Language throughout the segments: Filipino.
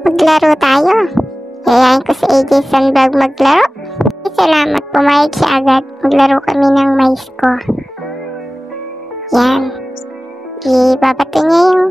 Maglaro tayo. Yayain ko si AJ Sunvlog maglaro. Salamat, pumayag siya agad. Maglaro kami ng mais ko. Yan. Ibabato niya yung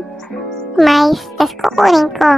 mais, tapos kukunin ko.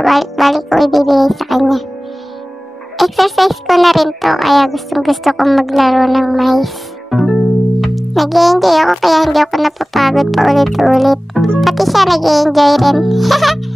Balik-balik ko ibibigay sa kanya. Exercise ko na rin to, kaya gustong gusto kong maglaro ng mais. Nag-enjoy ako kaya hindi ako napapagod pa ulit-ulit. Pati siya nag-enjoy rin.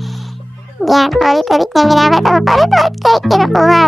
Yan, ulit-ulit niya minakita ko. Ulit-ulit kahit kinukuha.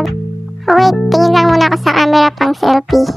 Oh, wait, tingin lang muna ako sa camera pang selfie.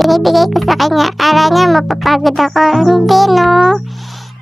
Binibigay ko sa kanya. Akala niya mapapagod ako. Hindi, no.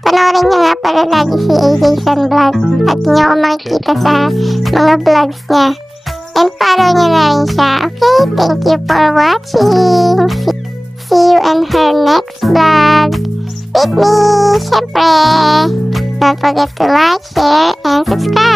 Panoorin niyo nga pala lagi si AJ Sunvlog. At niyo ako makikita sa mga vlogs niya. And follow niyo na rin siya. Okay, thank you for watching. See you in her next vlog. With me, syempre. Don't forget to like, share, and subscribe.